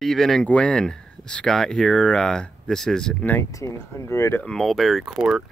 Stephen and Gwen, Scott here. Uh, this is 1900 Mulberry Court,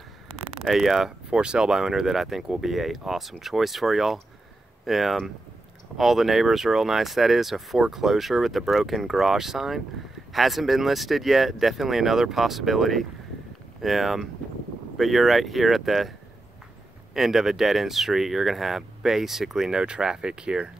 a uh, for sale by owner that I think will be a awesome choice for y'all. Um, all the neighbors are real nice. That is a foreclosure with the broken garage sign. Hasn't been listed yet. Definitely another possibility. Um, but you're right here at the end of a dead end street. You're gonna have basically no traffic here.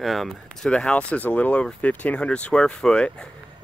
Um, so the house is a little over 1,500 square foot.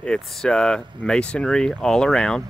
It's uh, masonry all around.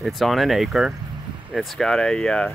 It's on an acre. It's got a uh,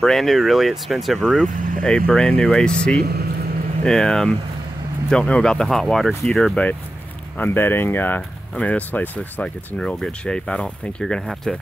brand new, really expensive roof, a brand new AC. Um, don't know about the hot water heater, but I'm betting, uh, I mean, this place looks like it's in real good shape. I don't think you're gonna have to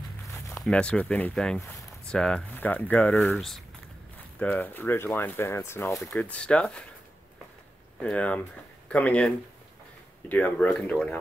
mess with anything. It's uh, got gutters, the ridgeline vents, and all the good stuff. Um, coming in, you do have a broken door now.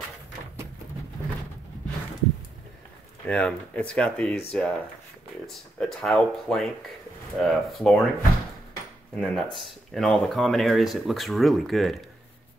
Um, it's got these, uh, it's a tile plank uh, flooring, and then that's in all the common areas. It looks really good.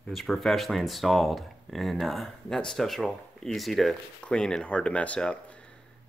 It was professionally installed, and uh, that stuff's real easy to clean and hard to mess up.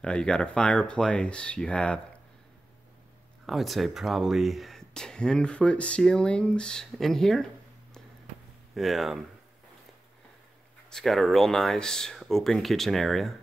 Uh, you got a fireplace, you have, I would say probably 10 foot ceilings in here. Um, it's got a real nice open kitchen area.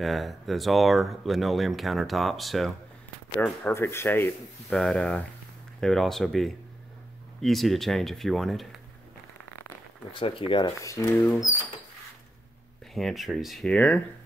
Uh, those are linoleum countertops, so they're in perfect shape, but uh, they would also be easy to change if you wanted. Looks like you got a few pantries here.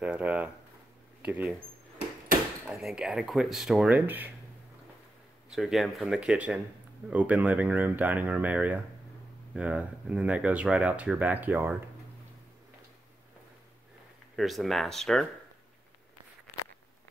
That uh, give you I think adequate storage. So again, from the kitchen, open living room, dining room area, uh, and then that goes right out to your backyard. Here's the master.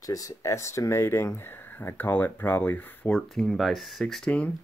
Just estimating, I'd call it probably 14 by 16.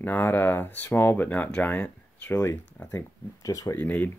Not uh, small, but not giant. It's really, I think, just what you need.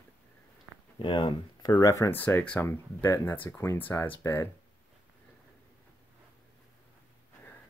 Um, for reference sakes, I'm betting that's a queen size bed.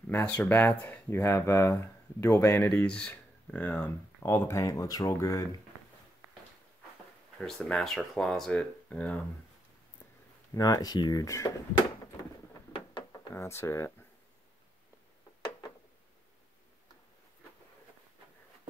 Master bath. You have uh, dual vanities. Um, all the paint looks real good. There's the master closet. Um, not huge. That's it.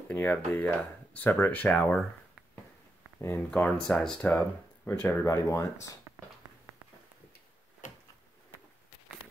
Then you have the uh, separate shower and garden-sized tub, which everybody wants.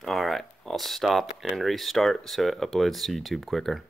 All right. I'll stop and restart so it uploads to YouTube quicker.